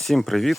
Всім привіт!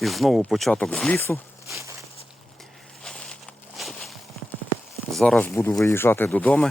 І знову початок з лісу. Зараз буду виїжджати додому.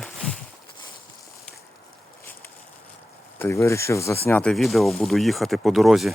Та й вирішив засняти відео, буду їхати по дорозі.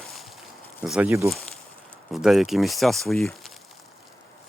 Заїду в деякі місця свої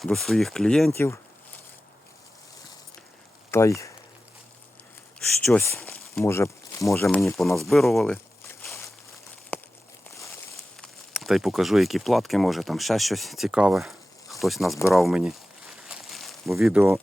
до своїх клієнтів. Та й щось може, може мені поназбирували. Та й покажу, які платки, може там ще щось цікаве. Хтось назбирав мені. Бо відео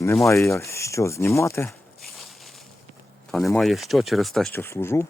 немає я що знімати. Та немає що через те, що служу.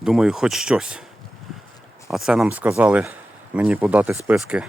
Думаю, хоч щось. А це нам сказали мені подати списки,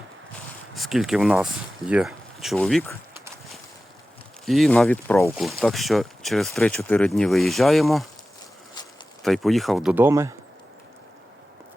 скільки в нас є чоловік. І на відправку. Так що через 3-4 дні виїжджаємо. Та й поїхав додому.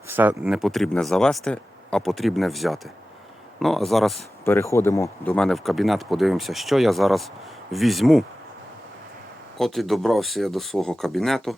Все не потрібне завести, а потрібне взяти. Ну, а зараз переходимо до мене в кабінет, подивимося, що я зараз візьму. От і добрався я до свого кабінету.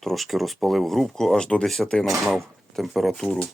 Трошки розпалив грубку, аж до 10 нагнав температуру.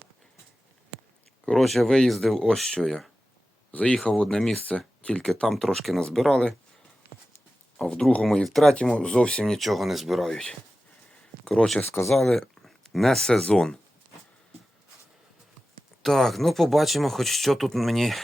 Коротше, виїздив ось що я. Заїхав в одне місце, тільки там трошки назбирали, а в другому і в третьому зовсім нічого не збирають. Коротше, сказали, не сезон. Так, ну побачимо, хоч що тут мені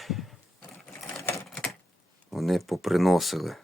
вони поприносили.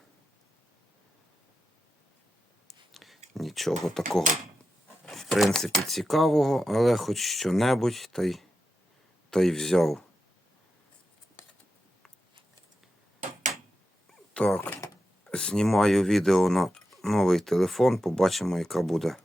Нічого такого, в принципі, цікавого, але хоч що-небудь та й, та й взяв. Так, знімаю відео на новий телефон, побачимо, яка буде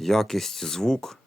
якість, звук.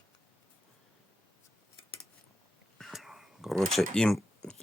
Коротше, ім,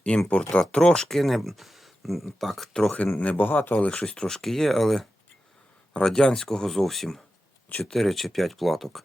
імпорта трошки не так, трохи небагато, але щось трошки є, але радянського зовсім 4 чи 5 платок.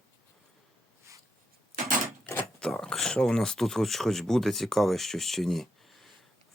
Так, що у нас тут хоч, хоч буде цікаве щось чи ні?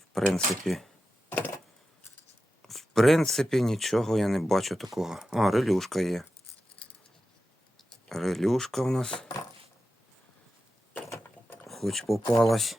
В принципі. В принципі, нічого я не бачу такого. А, релюшка є. Релюшка в нас. Хоч попалась.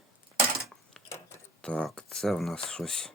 Так, це в нас щось.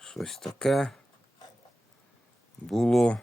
Щось таке. Було.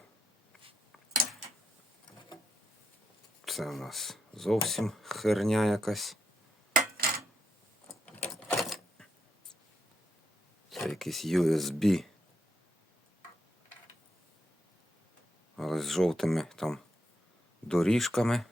Це в нас зовсім херня якась. Це якийсь USB. Але з жовтими там доріжками.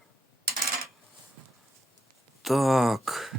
Так.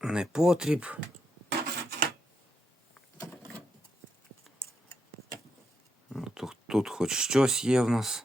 Не потріб. Ну, тут, тут хоч щось є в нас.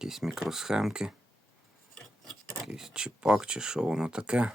Якісь мікросхемки. Якийсь чіпак чи що воно таке.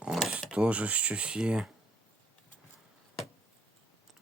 Ось теж щось є.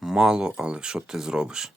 Мало, але що ти зробиш?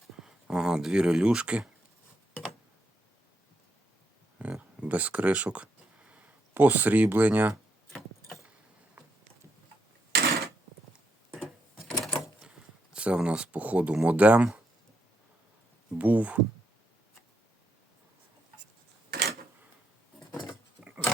Ага, дві релюшки. Е, Без кришок. Посріблення. Це в нас, походу, модем був.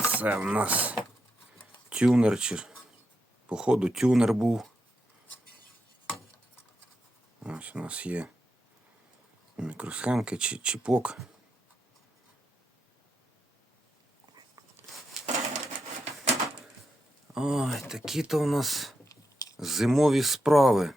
Це в нас тюнер чи походу тюнер був. Ось у нас є мікросхемки чи чіпок. Ой, такі-то у нас зимові справи.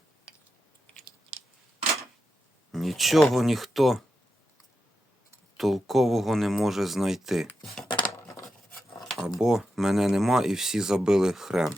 Нічого ніхто толкового не може знайти. Або мене нема і всі забили хрен.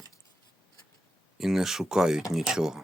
І не шукають нічого.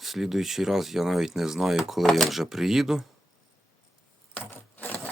Слідуючий раз я навіть не знаю, коли я вже приїду.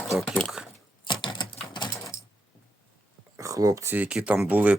Так як хлопці, які там були,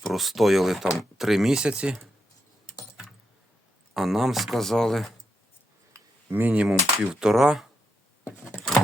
простояли там три місяці, а нам сказали мінімум півтора,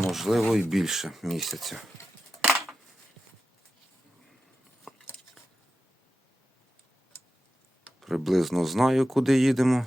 можливо і більше місяця. Приблизно знаю, куди їдемо,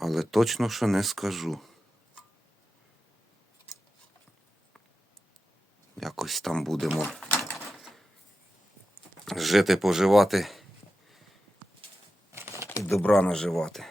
але точно що не скажу. Якось там будемо жити, поживати і добра наживати.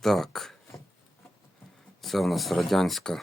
Так. Це у нас радянська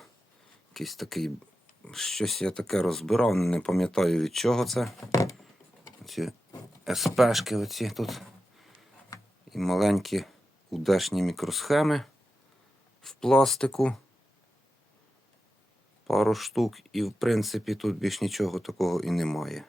якийсь такий. Щось я таке розбирав, не пам'ятаю від чого це. Ці СПшки оці тут. І маленькі удешні мікросхеми в пластику. Пару штук, і в принципі тут більш нічого такого і немає.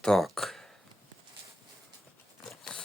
Так.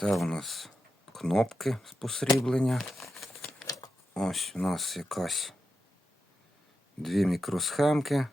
Це у нас кнопки з посріблення. Ось у нас якась дві мікросхемки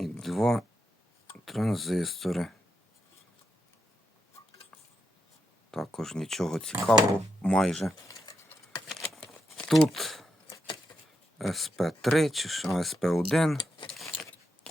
і два транзистори. Також нічого цікавого майже. Тут SP3 чи ж, а, SP1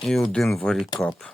і один варікап.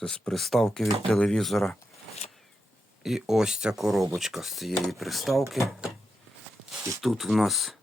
Це з приставки від телевізора. І ось ця коробочка з цієї приставки. І тут в нас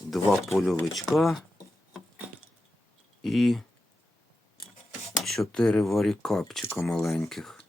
два польовичка і чотири варікапчика маленьких.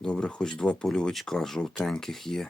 Добре, хоч два польовичка жовтеньких є.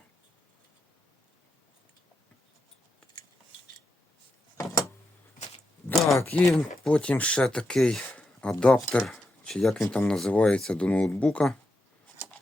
Так, і потім ще такий адаптер, чи як він там називається до ноутбука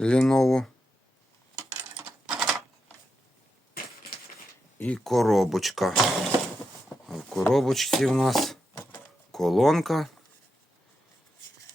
Lenovo. І коробочка. А в коробочці в нас колонка.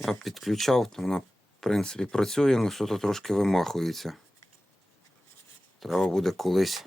Я підключав, то вона, в принципі, працює, але що-то трошки вимахується. Треба буде колись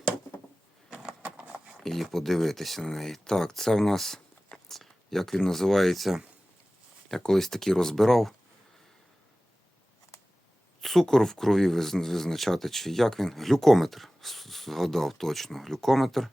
її подивитися на неї. Так, це в нас, як він називається, я колись такий розбирав. Цукор в крові визначати, чи як він. Глюкометр. Згадав точно. Глюкометр.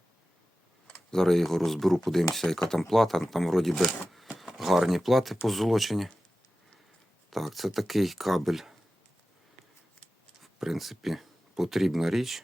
Зараз я його розберу, подивимося, яка там плата. Там вроді би гарні плати позолочені. Так, це такий кабель. В принципі, потрібна річ.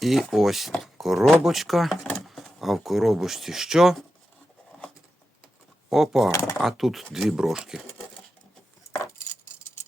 І ось коробочка. А в коробочці що? Опа, а тут дві брошки.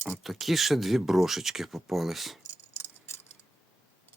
От такі ще дві брошечки попались.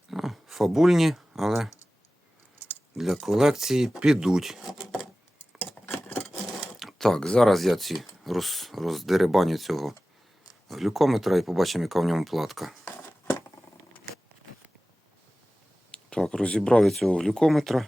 Ну, фабульні, але для колекції підуть. Так, зараз я ці роз, роздеребаню цього глюкометра і побачимо, яка в ньому платка. Так, розібрав я цього глюкометра.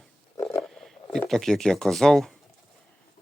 І так як я казав,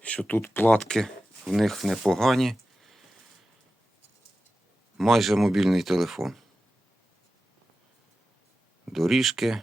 що тут платки в них непогані. Майже мобільний телефон. Доріжки,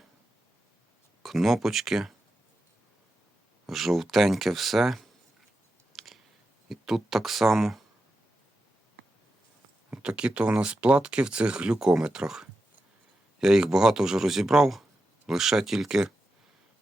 кнопочки, жовтеньке все. І тут так само. Такі то у нас платки в цих глюкометрах. Я їх багато вже розібрав, лише тільки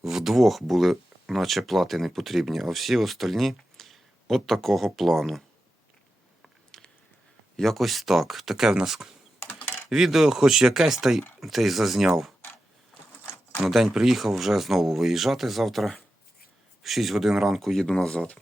вдвох були, наче плати не потрібні, а всі остальні от такого плану. Якось так. Таке в нас відео, хоч якесь та й, та й зазняв. На день приїхав вже знову виїжджати завтра. В 6 годин ранку їду назад.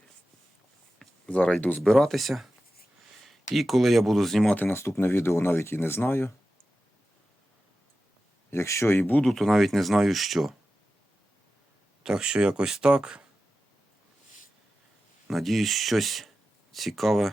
Зараз йду збиратися. І коли я буду знімати наступне відео, навіть і не знаю. Якщо і буду, то навіть не знаю що. Так що якось так. Надіюсь, щось цікаве,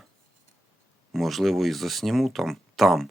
можливо, і засніму там, там.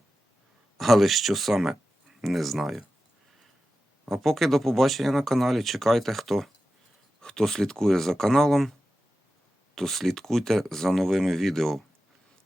Але що саме, не знаю. А поки до побачення на каналі. Чекайте, хто, хто слідкує за каналом, то слідкуйте за новими відео,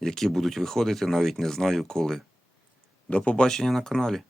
які будуть виходити навіть не знаю коли. До побачення на каналі.